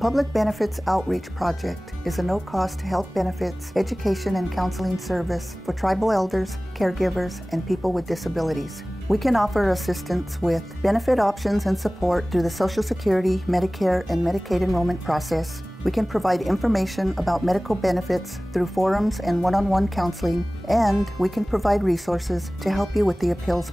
Public Benefits Outreach Project is a no-cost health benefits, education, and counseling service for tribal elders, caregivers, and people with disabilities. We can offer assistance with benefit options and support through the Social Security, Medicare, and Medicaid enrollment process. We can provide information about medical benefits through forums and one-on-one counseling, and we can provide resources to help you with the appeals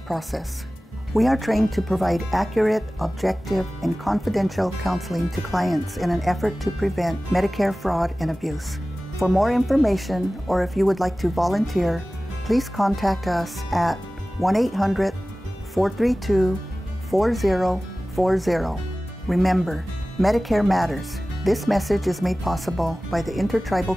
process. We are trained to provide accurate, objective, and confidential counseling to clients in an effort to prevent Medicare fraud and abuse. For more information, or if you would like to volunteer, please contact us at 1-800-432-4040. Remember, Medicare matters. This message is made possible by the Intertribal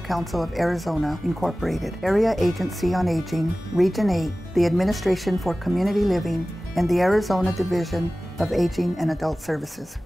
Council of Arizona, Incorporated, Area Agency on Aging, Region 8, the Administration for Community Living, and the Arizona Division of Aging and Adult Services.